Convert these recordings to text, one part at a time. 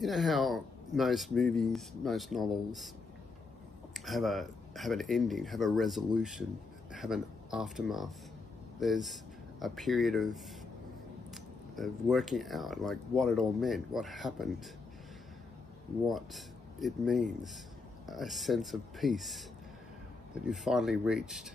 you know how most movies, most novels have a have an ending, have a resolution, have an aftermath. There's a period of of working out like what it all meant, what happened, what it means, a sense of peace that you finally reached,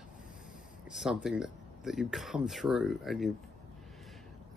something that, that you've come through and you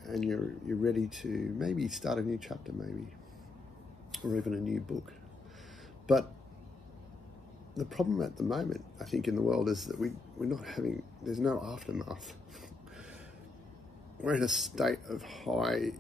and you're you're ready to maybe start a new chapter maybe or even a new book. But the problem at the moment, I think, in the world is that we, we're not having, there's no aftermath. We're in a state of high,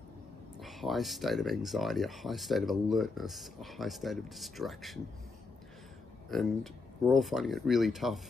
high state of anxiety, a high state of alertness, a high state of distraction. And we're all finding it really tough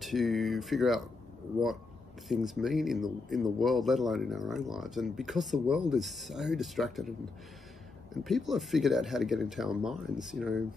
to figure out what things mean in the in the world, let alone in our own lives. And because the world is so distracted and and people have figured out how to get into our minds, you know.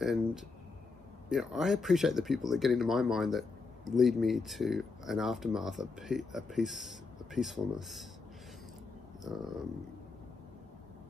And you know, I appreciate the people that get into my mind that lead me to an aftermath, a, pe- a peace, a peacefulness. Um,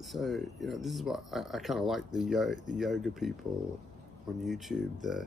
so you know, this is what I, I kind of like the yo- the yoga people on YouTube, the,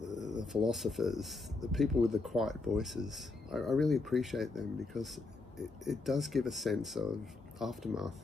the, philosophers, the people with the quiet voices. I, I really appreciate them because it, it does give a sense of aftermath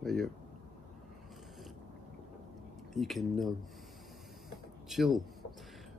where you you can um, chill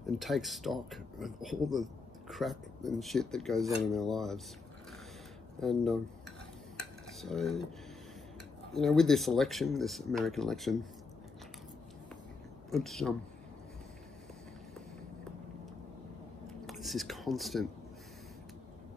and take stock of all the crap and shit that goes on in our lives. And um, so, you know, with this election, this American election, it's um, it's this constant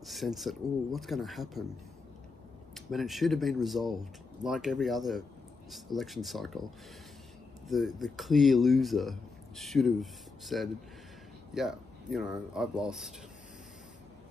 sense that oh, what's going to happen? When it should have been resolved, like every other election cycle. The the clear loser should have said, "Yeah, you know, I've lost.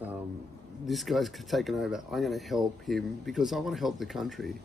Um, this guy's taken over. I'm going to help him because I want to help the country."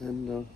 And uh,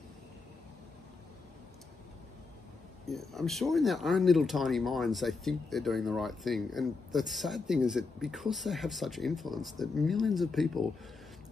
yeah, I'm sure in their own little tiny minds they think they're doing the right thing. And the sad thing is that because they have such influence, that millions of people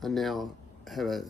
are now have a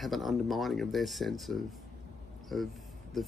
have an undermining of their sense of of the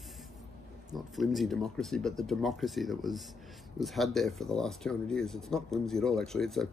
not flimsy democracy, but the democracy that was was had there for the last 200 years. It's not flimsy at all. Actually, it's a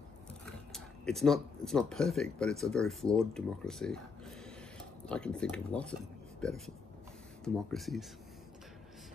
it's not it's not perfect, but it's a very flawed democracy. I can think of lots of better democracies.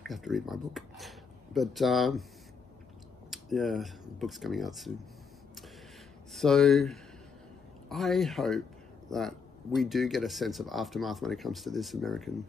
I have to read my book, but um, yeah, the book's coming out soon. So I hope that we do get a sense of aftermath when it comes to this American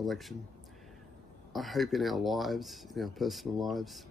election. I hope in our lives, in our personal lives,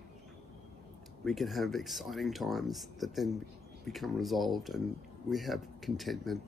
we can have exciting times that then become resolved and we have contentment.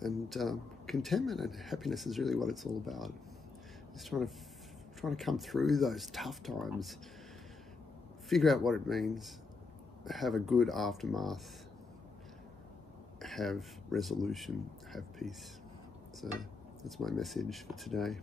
And um, contentment and happiness is really what it's all about. It's trying to trying to come through those tough times, figure out what it means, have a good aftermath, have resolution, have peace. So that's my message for today.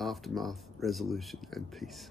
Aftermath, resolution, and peace.